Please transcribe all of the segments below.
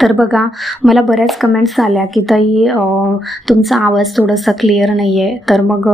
तर बघा मला बऱ्याच कमेंट्स आल्या की ताई तुमचा आवाज थोडासा क्लिअर नाही आहे तर मग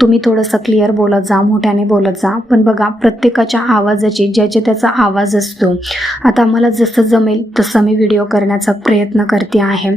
तुम्ही थोडंसं क्लिअर बोलत जा मोठ्याने बोलत जा. पण बघा प्रत्येकाच्या आवाजाची ज्याचे त्याचा आवाज असतो. आता मला जसं जमेल तसं मी व्हिडिओ करण्याचा प्रयत्न करते आहे.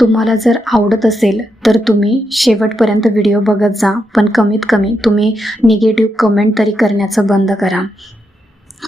तुम्हाला जर आवडत असेल तर तुम्ही शेवटपर्यंत व्हिडिओ बघत जा. पण कमीत कमी तुम्ही निगेटिव्ह कमेंट तरी करण्याचं बंद करा.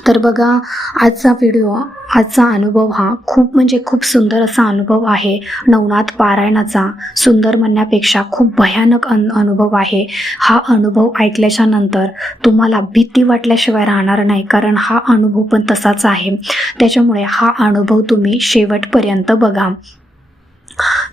तर बघा आजचा व्हिडिओ आजचा अनुभव हा खूप म्हणजे खूप सुंदर असा अनुभव आहे. नवनाथ पारायणाचा सुंदर म्हणण्यापेक्षा खूप भयानक अन अनुभव आहे. हा अनुभव ऐकल्याच्या नंतर तुम्हाला भीती वाटल्याशिवाय राहणार नाही कारण हा अनुभव पण तसाच आहे. त्याच्यामुळे हा अनुभव तुम्ही शेवटपर्यंत बघा.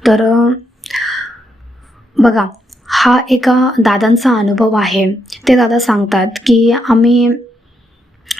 तर बघा हा एका दादांचा अनुभव आहे. ते दादा सांगतात की आम्ही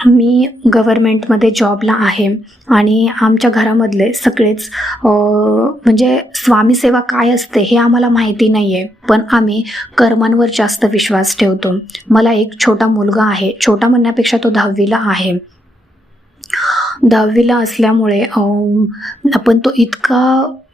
मी गव्हर्मेंटमध्ये जॉबला आहे आणि आमच्या घरामधले सगळेच म्हणजे स्वामी सेवा काय असते हे आम्हाला माहिती नाही आहे पण आम्ही कर्मांवर जास्त विश्वास ठेवतो. मला एक छोटा मुलगा आहे. छोटा म्हणण्यापेक्षा तो दहावीला आहे. दहावीला असल्यामुळे आपण तो इतका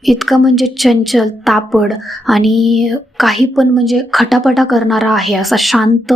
इतका म्हणजे चंचल तापड आणि काही पण म्हणजे खटापटा करणारा आहे. असा शांत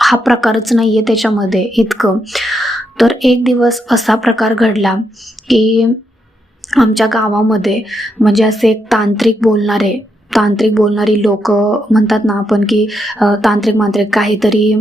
हा प्रकारच नाही आहे त्याच्यामध्ये इतकं. तर एक दिवस असा प्रकार घडला की आमच्या गावामध्ये म्हणजे असे एक तांत्रिक बोलणारे तांत्रिक बोलणारी लोक म्हणतात ना आपण की तांत्रिक मांत्रिक काहीतरी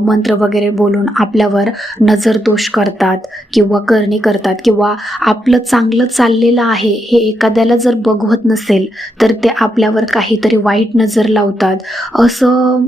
मंत्र वगैरे बोलून आपल्यावर नजर दोष करतात किंवा करणी करतात किंवा आपलं चांगलं चाललेलं आहे हे एखाद्याला जर बघवत नसेल तर ते आपल्यावर काहीतरी वाईट नजर लावतात. असं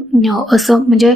असं म्हणजे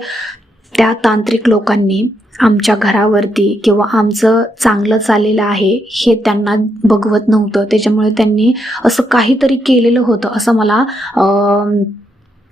त्या तांत्रिक लोकांनी आमच्या घरावरती किंवा आमचं चांगलं चाललेलं आहे हे त्यांना बघवत नव्हतं. त्याच्यामुळे त्यांनी असं काहीतरी केलेलं होतं असं मला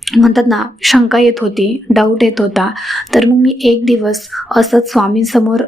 म्हणतात ना शंका येत होती डाऊट येत होता. तर मग मी एक दिवस असंच स्वामींसमोर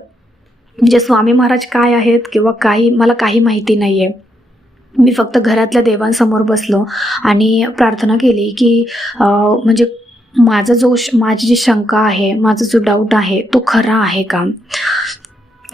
म्हणजे स्वामी महाराज काय आहेत किंवा काही मला काही माहिती नाही आहे मी फक्त घरातल्या देवांसमोर बसलो आणि प्रार्थना केली की म्हणजे माझा जो श- माझी जी शंका आहे माझा जो डाऊट आहे तो खरा आहे का?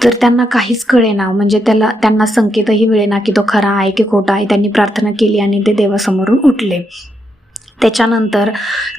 तर त्यांना काहीच कळेना म्हणजे त्याला त्यांना संकेतही मिळेना की तो खरा आहे की खोटा आहे. त्यांनी प्रार्थना केली आणि ते देवासमोरून उठले. त्याच्यानंतर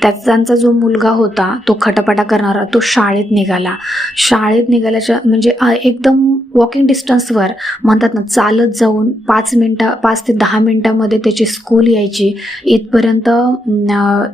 त्यांचा जो मुलगा होता तो खटापटा करणारा तो शाळेत निघाला. शाळेत निघाल्याच्या म्हणजे एकदम वॉकिंग डिस्टन्सवर म्हणतात ना चालत जाऊन पाच मिनटं पाच ते दहा मिनटामध्ये त्याची स्कूल यायची. इथपर्यंत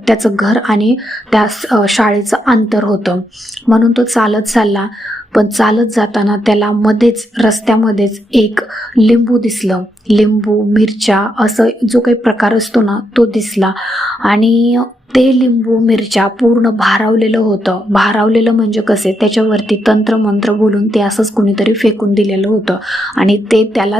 त्याचं घर आणि त्या स- शाळेचं अंतर होतं. म्हणून तो चालत चालला. पण चालत जाताना त्याला मध्येच रस्त्यामध्येच एक लिंबू दिसलं. लिंबू मिरच्या असं जो काही प्रकार असतो ना तो दिसला. आणि ते लिंबू मिरच्या पूर्ण भारावलेलं होतं. भारावलेलं म्हणजे कसे? त्याच्यावरती तंत्र मंत्र बोलून ते असंच कुणीतरी फेकून दिलेलं होतं. आणि ते त्याला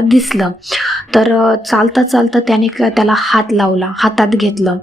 दिसलं. तर चालता चालता त्याने का- त्याला हात लावला. हातात घेतलं.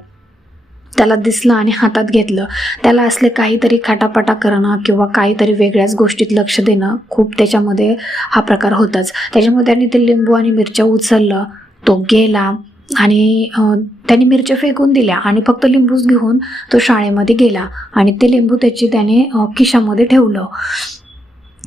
त्याला दिसलं आणि हातात घेतलं. त्याला असले काहीतरी खाटापाटा करणं किंवा काहीतरी वेगळ्याच गोष्टीत लक्ष देणं खूप त्याच्यामध्ये हा प्रकार होताच. त्याच्यामुळे त्यांनी ते लिंबू आणि मिरच्या उचललं तो गेला आणि अं, त्यांनी मिरच्या फेकून दिल्या आणि फक्त लिंबूच घेऊन तो शाळेमध्ये गेला आणि ते लिंबू त्याची त्याने खिशामध्ये ठेवलं.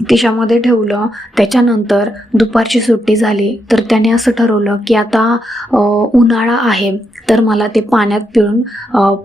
खिशामध्ये ठेवलं त्याच्यानंतर दुपारची सुट्टी झाली तर त्याने असं ठरवलं की आता उन्हाळा आहे तर मला ते पाण्यात पिळून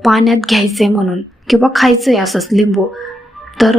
पाण्यात घ्यायचं आहे म्हणून किंवा खायचं आहे असंच लिंबू. तर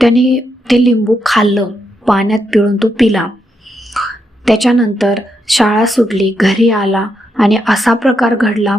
त्याने ते लिंबू खाल्लं पाण्यात पिळून तो पिला. त्याच्यानंतर शाळा सुटली घरी आला आणि असा प्रकार घडला.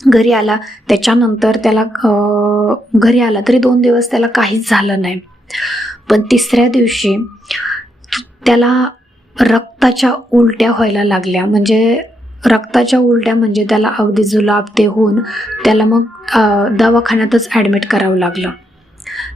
घरी आला त्याच्यानंतर त्याला घरी आला तरी दोन दिवस त्याला काहीच झालं नाही. पण तिसऱ्या दिवशी त्याला रक्ताच्या उलट्या व्हायला लागल्या. म्हणजे रक्ताच्या उलट्या म्हणजे त्याला अगदी जुलाब ते होऊन त्याला मग दवाखान्यातच ॲडमिट करावं लागलं.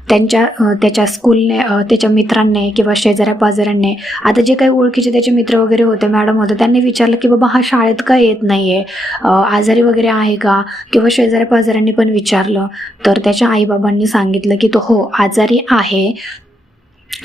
त्यांच्या त्याच्या स्कूलने त्याच्या मित्रांनी किंवा शेजाऱ्या पाजाऱ्यांनी आता जे काही ओळखीचे त्याचे मित्र वगैरे होते मॅडम होते त्यांनी विचारलं की बाबा हा शाळेत का येत नाही आहे आजारी वगैरे आहे का? किंवा शेजाऱ्या पाजाऱ्यांनी पण विचारलं. तर त्याच्या आईबाबांनी सांगितलं की तो हो आजारी आहे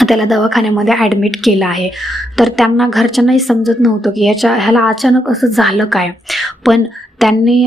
त्याला दवाखान्यामध्ये ॲडमिट केलं आहे. तर त्यांना घरच्यांनाही समजत नव्हतं की ह्याच्या ह्याला अचानक असं झालं काय. पण त्यांनी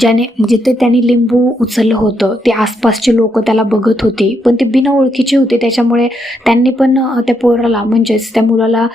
ज्याने जिथे त्यांनी लिंबू उचललं होतं ते आसपासचे लोक त्याला बघत होते. पण ते बिना ओळखीचे होते. त्याच्यामुळे त्यांनी पण त्या पोराला म्हणजेच त्या मुलाला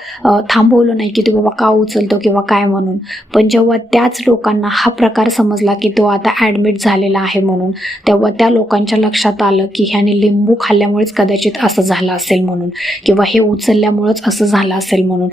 थांबवलं नाही की तो बाबा का उचलतो किंवा काय म्हणून? पण जेव्हा त्याच लोकांना हा प्रकार समजला की तो आता ॲडमिट झालेला आहे म्हणून तेव्हा त्या लोकांच्या लक्षात आलं की ह्याने लिंबू खाल्ल्यामुळेच कदाचित असं झालं असेल म्हणून किंवा हे उचलल्यामुळंच असं झालं असेल म्हणून.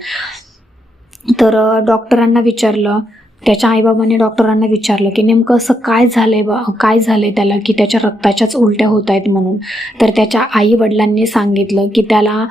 तर डॉक्टरांना विचारलं त्याच्या आईबाबांनी डॉक्टरांना विचारलं की नेमकं असं काय झालंय बा काय झालंय त्याला की त्याच्या रक्ताच्याच उलट्या होत आहेत म्हणून. तर त्याच्या आई वडिलांनी सांगितलं की त्याला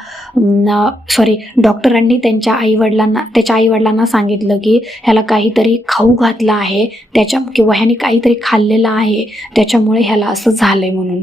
सॉरी डॉक्टरांनी त्यांच्या आई वडिलांना त्याच्या आई वडिलांना सांगितलं की ह्याला काहीतरी खाऊ घातलं आहे त्याच्या किंवा ह्याने काहीतरी खाल्लेलं आहे त्याच्यामुळे ह्याला असं झालंय म्हणून.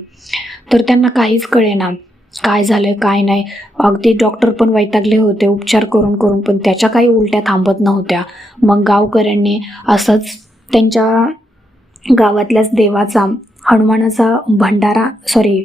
तर त्यांना काहीच कळेना. काय झालं काय नाही. अगदी डॉक्टर पण वैतागले होते उपचार करून करून पण त्याच्या काही उलट्या थांबत नव्हत्या. मग गावकऱ्यांनी असंच त्यांच्या गावातल्याच देवाचा हनुमानाचा भंडारा सॉरी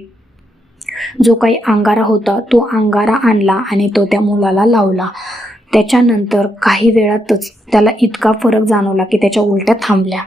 जो काही अंगारा होता तो अंगारा आणला आणि तो त्या मुलाला लावला. त्याच्यानंतर काही वेळातच त्याला इतका फरक जाणवला की त्याच्या उलट्या थांबल्या.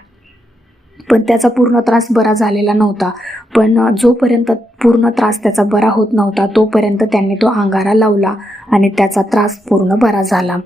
पण त्याचा पूर्ण त्रास बरा झालेला नव्हता. पण जोपर्यंत पूर्ण त्रास त्याचा बरा होत नव्हता तोपर्यंत त्यांनी तो अंगारा लावला आणि त्याचा त्रास पूर्ण बरा झाला.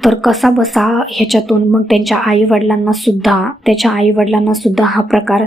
तर कसा बसा ह्याच्यातून मग त्यांच्या आईवडिलांना सुद्धा त्याच्या आईवडिलांना सुद्धा हा प्रकार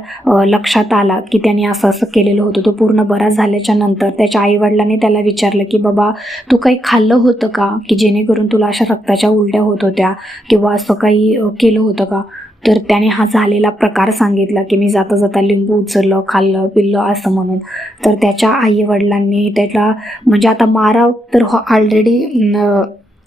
लक्षात आला की त्याने असं असं केलेलं होतं. तो पूर्ण बरा झाल्याच्यानंतर त्याच्या आईवडिलांनी त्याला विचारलं की बाबा तू काही खाल्लं होतं का? की जेणेकरून तुला अशा रक्ताच्या उलट्या होत होत्या किंवा असं काही केलं होतं का? तर त्याने हा झालेला प्रकार सांगितला की मी जाता जाता लिंबू उचललं खाल्लं पिल्लं असं म्हणून. तर त्याच्या आई वडिलांनी त्याला म्हणजे आता माराव तर हो ऑलरेडी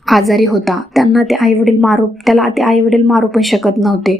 आजारी होता. त्यांना ते आईवडील मारू त्याला ते आईवडील मारू पण शकत नव्हते.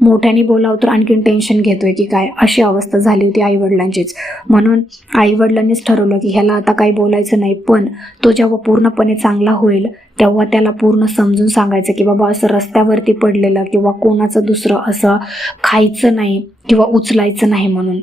मोठ्याने बोलावं तर आणखीन टेन्शन घेतोय की काय? अशी अवस्था झाली होती आईवडिलांचीच. म्हणून आईवडिलांनीच ठरवलं की ह्याला आता काही बोलायचं नाही पण तो जेव्हा पूर्णपणे चांगला होईल तेव्हा त्याला पूर्ण समजून सांगायचं की बाबा असं रस्त्यावरती पडलेलं किंवा कोणाचं दुसरं असं खायचं नाही किंवा उचलायचं नाही म्हणून.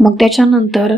मग त्याच्यानंतर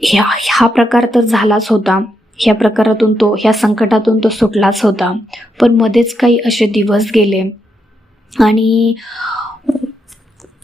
ह्या हा प्रकार तर झालाच होता. ह्या प्रकारातून तो ह्या संकटातून तो सुटलाच होता. पण मध्येच काही असे दिवस गेले. आणि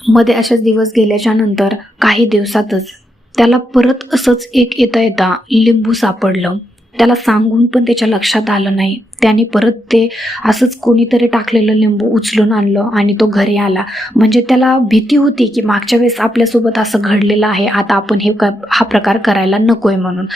मध्ये असेच दिवस गेल्याच्यानंतर काही दिवसातच त्याला परत असंच एक येता येता लिंबू सापडलं. त्याला सांगून पण त्याच्या लक्षात आलं नाही. त्याने परत ते असंच कोणीतरी टाकलेलं लिंबू उचलून आणलं आणि तो घरी आला. म्हणजे त्याला भीती होती की मागच्या वेळेस आपल्यासोबत असं घडलेलं आहे. आता आपण हे क हा प्रकार करायला नको आहे म्हणून.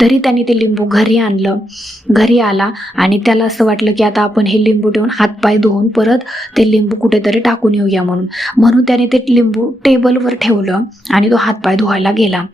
तरी त्याने ते लिंबू घरी आणलं घरी आला आणि त्याला असं वाटलं की आता आपण हे लिंबू ठेवून हातपाय धुवून परत ते लिंबू कुठेतरी टाकून येऊया म्हणून. म्हणून त्याने ते लिंबू टेबलवर ठेवलं आणि तो हातपाय धुवायला गेला.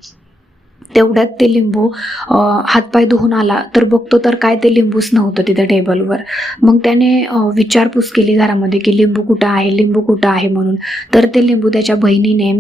तेवढ्यात ते लिंबू हातपाय धुवून आला तर बघतो तर काय ते लिंबूच नव्हतं तिथं टेबलवर. मग त्याने विचारपूस केली घरामध्ये की लिंबू कुठं आहे लिंबू कुठं आहे म्हणून. तर ते लिंबू त्याच्या बहिणीने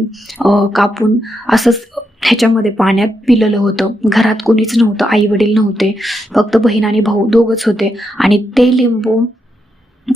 कापून असंच ह्याच्यामध्ये पाण्यात पिलेलं होतं. घरात कोणीच नव्हतं आई वडील नव्हते. फक्त बहीण आणि भाऊ दोघंच होते. आणि ते लिंबू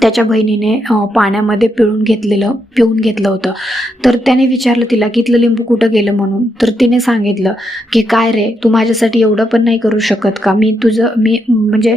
त्याच्या बहिणीने पाण्यामध्ये पिळून घेतलेलं पिऊन घेतलं होतं. तर त्याने विचारलं तिला की इथलं लिंबू कुठं गेलं म्हणून? तर तिने सांगितलं की काय रे तू माझ्यासाठी एवढं पण नाही करू शकत का? मी तुझं मी म्हणजे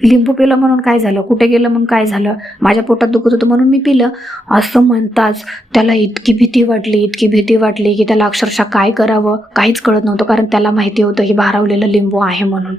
लिंबू पिलं म्हणून काय झालं? कुठे गेलं म्हणून काय झालं? माझ्या पोटात दुखत होतं म्हणून मी पिलं. असं म्हणताच त्याला इतकी भीती वाटली इतकी भीती वाटली की त्याला अक्षरशः काय करावं? काहीच कळत नव्हतं कारण त्याला माहिती होतं हे भारावलेलं लिंबू आहे म्हणून.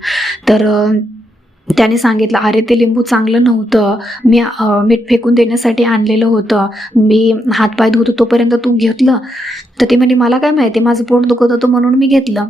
तर त्याने सांगितलं अरे ते लिंबू चांगलं नव्हतं. मी मीठ फेकून देण्यासाठी आणलेलं होतं. मी हातपाय धुत तोपर्यंत तू घेतलं? तर ते म्हणे मला काय माहिती माझं पोट दुखत होतं म्हणून मी घेतलं.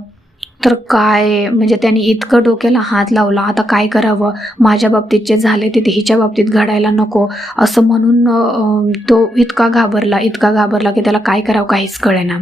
तर काय म्हणजे त्याने इतकं डोक्याला हात लावला आता काय करावं? माझ्या बाबतीत जे झाले ते हिच्या बाबतीत घडायला नको. असं म्हणून तो इतका घाबरला इतका घाबरला की त्याला काय करावं काहीच कळेना.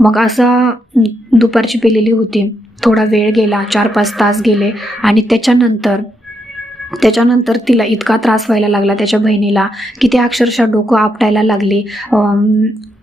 मग असा दुपारची पेलेली होती. थोडा वेळ गेला चार पाच तास गेले आणि त्याच्यानंतर त्याच्यानंतर तिला इतका त्रास व्हायला लागला त्याच्या बहिणीला की ते अक्षरशः डोकं आपटायला लागली.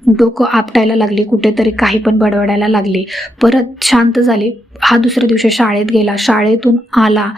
डोकं आपटायला लागली कुठेतरी काही पण बडबडायला लागली. परत शांत झाली. हा दुसऱ्या दिवशी शाळेत गेला. शाळेतून आला.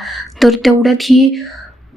तर तेवढ्यात ही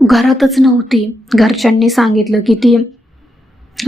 घरातच नव्हती. घरच्यांनी सांगितलं की ती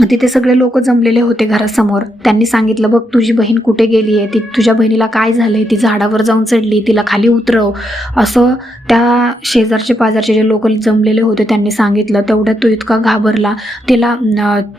तिथे सगळे लोक जमलेले होते घरासमोर. त्यांनी सांगितलं बघ तुझी बहीण कुठे गेली आहे? ती तुझ्या बहिणीला काय झालंय? ती झाडावर जाऊन चढली तिला खाली उतरव. असं त्या शेजारचे पाजारचे जे लोक जमलेले होते त्यांनी सांगितलं तेवढ्यात तो इतका घाबरला. तिला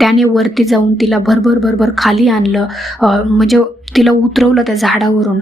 त्याने वरती जाऊन तिला भरभर भरभर खाली आणलं. म्हणजे तिला उतरवलं त्या झाडावरून.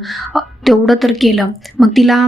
तेवढं तर केलं. मग तिला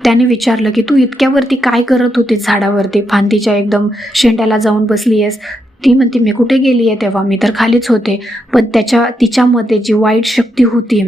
त्याने विचारलं की तू इतक्यावरती काय करत होतीस झाडावरती? फांदीच्या एकदम शेंड्याला जाऊन बसली आहेस. ती म्हणते मी कुठे गेली आहे तेव्हा? मी तर खालीच होते. पण त्याच्या तिच्यामध्ये जी वाईट शक्ती होती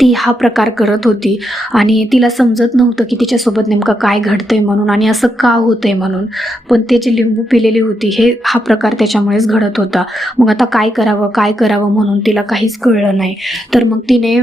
ती हा प्रकार करत होती. आणि तिला समजत नव्हतं की तिच्यासोबत नेमकं काय घडतंय म्हणून आणि असं का होतंय म्हणून. पण ते जे लिंबू पिलेली होती हे हा प्रकार त्याच्यामुळेच घडत होता. मग आता काय करावं काय करावं म्हणून तिला काहीच कळलं नाही. तर मग तिने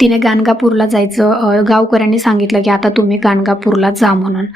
तिने गाणगापूरला जायचं गावकऱ्यांनी सांगितलं की आता तुम्ही गाणगापूरला जा म्हणून.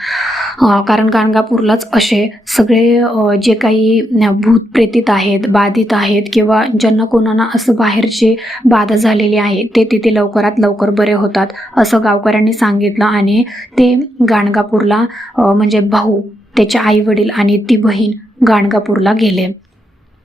कारण गाणगापूरलाच असे सगळे जे काही न, भूत प्रेतित आहेत बाधित आहेत किंवा ज्यांना कोणाला असं बाहेरची बाधा झालेली आहे ते तिथे लवकरात लवकर बरे होतात असं गावकऱ्यांनी सांगितलं आणि ते गाणगापूरला म्हणजे भाऊ त्याचे आई वडील आणि ती बहीण गाणगापूरला गेले.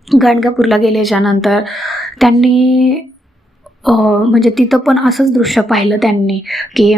गाणगापूरला गेल्याच्यानंतर त्यांनी म्हणजे तिथं पण असंच दृश्य पाहिलं त्यांनी की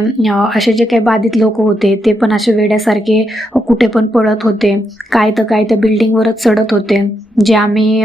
असे जे काही बाधित लोक होते ते पण असे वेड्यासारखे कुठे पण पळत होते काय तर काय त्या बिल्डिंगवरच चढत होते. जे आम्ही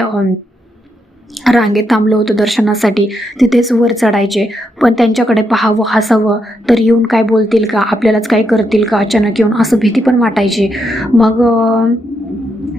रांगेत थांबलो होतो दर्शनासाठी तिथेच वर चढायचे. पण त्यांच्याकडे पाहावं हसावं तर येऊन काय बोलतील का आपल्यालाच काय करतील का अचानक येऊन असं भीती पण वाटायची. मग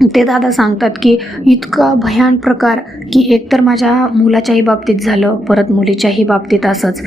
ते दादा सांगतात की इतका भयान प्रकार की एकतर माझ्या मुलाच्याही बाबतीत झालं परत मुलीच्याही बाबतीत असंच.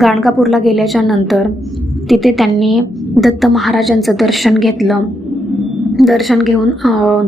गाणगापूरला गेल्याच्यानंतर तिथे त्यांनी दत्त महाराजांचं दर्शन घेतलं. दर्शन घेऊन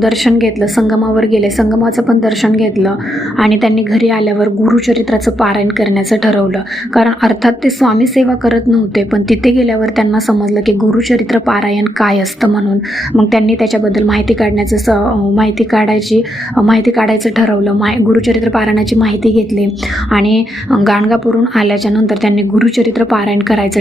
दर्शन घेतलं संगमावर गेले. संगमाचं पण दर्शन घेतलं आणि त्यांनी घरी आल्यावर गुरुचरित्राचं पारायण करण्याचं ठरवलं. कारण अर्थात ते स्वामी सेवा करत नव्हते पण तिथे गेल्यावर त्यांना समजलं की गुरुचरित्र पारायण काय असतं म्हणून. मग त्यांनी त्याच्याबद्दल माहिती काढण्याचं स माहिती काढायची माहिती काढायचं ठरवलं. माय गुरुचरित्र पारायणाची माहिती घेतली आणि गाणगापूरून आल्याच्यानंतर त्यांनी गुरुचरित्र पारायण करायचं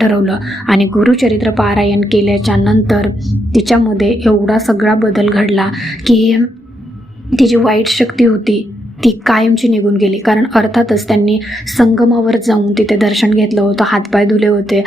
ठरवलं. आणि गुरुचरित्र पारायण केल्याच्यानंतर तिच्यामध्ये एवढा सगळा बदल घडला की ती जी वाईट शक्ती होती ती कायमची निघून गेली. कारण अर्थातच त्यांनी संगमावर जाऊन तिथे दर्शन घेतलं होतं हातपाय धुले होते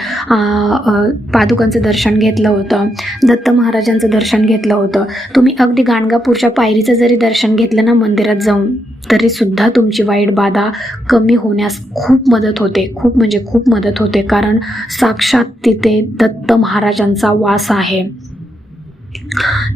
पादुकांचं दर्शन घेतलं होतं दत्त महाराजांचं दर्शन घेतलं होतं. तुम्ही अगदी गाणगापूरच्या पायरीचं जरी दर्शन घेतलं ना मंदिरात जाऊन तरी सुद्धा तुमची वाईट बाधा कमी होण्यास खूप मदत होते. खूप म्हणजे खूप मदत होते. कारण साक्षात तिथे दत्त महाराजांचा वास आहे.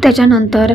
त्याच्यानंतर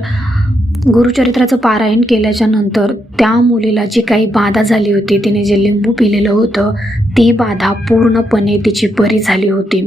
गुरुचरित्राचं पारायण केल्याच्यानंतर त्या मुलीला जी काही बाधा झाली होती तिने जे लिंबू पिलेलं होतं ती बाधा पूर्णपणे तिची बरी झाली होती.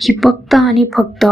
ही फक्त आणि फक्त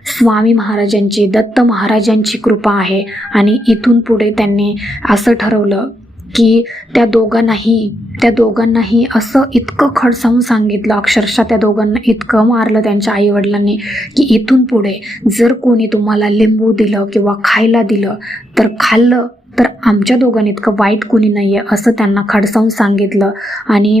स्वामी महाराजांची दत्त महाराजांची कृपा आहे आणि इथून पुढे त्यांनी असं ठरवलं की त्या दोघांनाही त्या दोघांनाही असं इतकं खडसावून सांगितलं अक्षरशः त्या दोघांना इतकं मारलं त्यांच्या आईवडिलांनी की इथून पुढे जर कोणी तुम्हाला लिंबू दिलं किंवा खायला दिलं तर खाल्लं तर आमच्या दोघांनी इतकं वाईट कोणी नाही आहे असं त्यांना खडसावून सांगितलं. आणि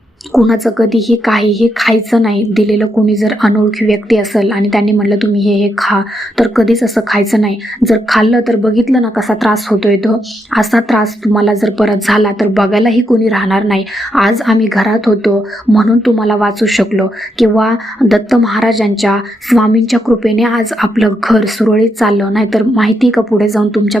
कुणाचं कधीही काहीही खायचं नाही दिलेलं कोणी जर अनोळखी व्यक्ती असेल आणि त्यांनी म्हणलं तुम्ही हे हे खा तर कधीच असं खायचं नाही. जर खाल्लं तर बघितलं ना कसा त्रास होतोय तो. असा त्रास तुम्हाला जर परत झाला तर बघायलाही कोणी राहणार नाही. आज आम्ही घरात होतो म्हणून तुम्हाला वाचू शकलो. किंवा दत्त महाराजांच्या स्वामींच्या कृपेने आज आपलं घर सुरळीत चाललं. नाहीतर माहिती का पुढे जाऊन तुमच्या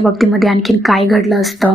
बाबतीमध्ये आणखीन काय घडलं असतं?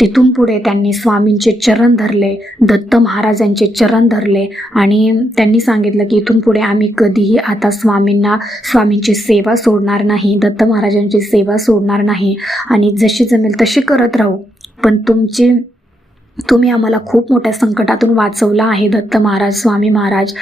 तिथून पुढे त्यांनी स्वामींचे चरण धरले दत्त महाराजांचे चरण धरले आणि त्यांनी सांगितलं की इथून पुढे आम्ही कधीही आता स्वामींना स्वामींची सेवा सोडणार नाही दत्त महाराजांची सेवा सोडणार नाही आणि जशी जमेल तशी करत राहू. पण तुमची तुम्ही आम्हाला खूप मोठ्या संकटातून वाचवला आहे दत्त महाराज स्वामी महाराज.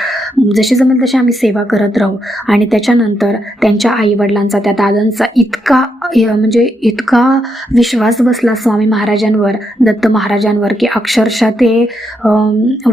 जशी जमेल तशी आम्ही सेवा करत राहू. आणि त्याच्यानंतर त्यांच्या आईवडिलांचा त्या दादांचा इतका म्हणजे इतका विश्वास बसला स्वामी महाराजांवर दत्त महाराजांवर की अक्षरशः ते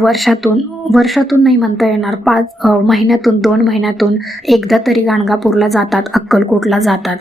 वर्षातून वर्षातून नाही म्हणता येणार पाच महिन्यातून दोन महिन्यातून एकदा तरी गाणगापूरला जातात अक्कलकोटला जातात.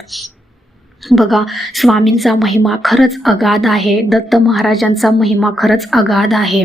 बघा स्वामींचा महिमा खरंच अगाध आहे दत्त महाराजांचा महिमा खरंच अगाध आहे.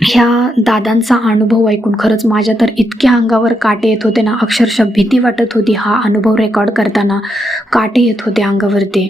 ह्या दादांचा अनुभव ऐकून खरंच माझ्या तर इतक्या अंगावर काटे येत होते ना अक्षरशः भीती वाटत होती हा अनुभव रेकॉर्ड करताना. काटे येत होते अंगावरती.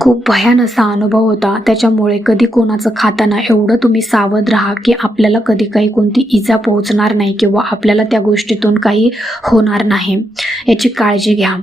खूप भयान असा अनुभव होता. त्याच्यामुळे कधी कोणाचं खाताना एवढं तुम्ही सावध राहा की आपल्याला कधी काही कोणती इजा पोहोचणार नाही किंवा आपल्याला त्या गोष्टीतून काही होणार नाही. याची काळजी घ्या.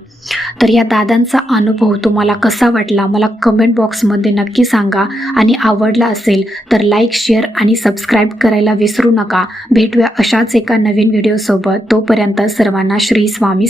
तर या दादांचा अनुभव तुम्हाला कसा वाटला? मला कमेंट बॉक्समध्ये नक्की सांगा. आणि आवडला असेल तर लाईक शेअर आणि सबस्क्राईब करायला विसरू नका. भेटूया अशाच एका नवीन व्हिडिओसोबत तोपर्यंत सर्वांना श्री स्वामी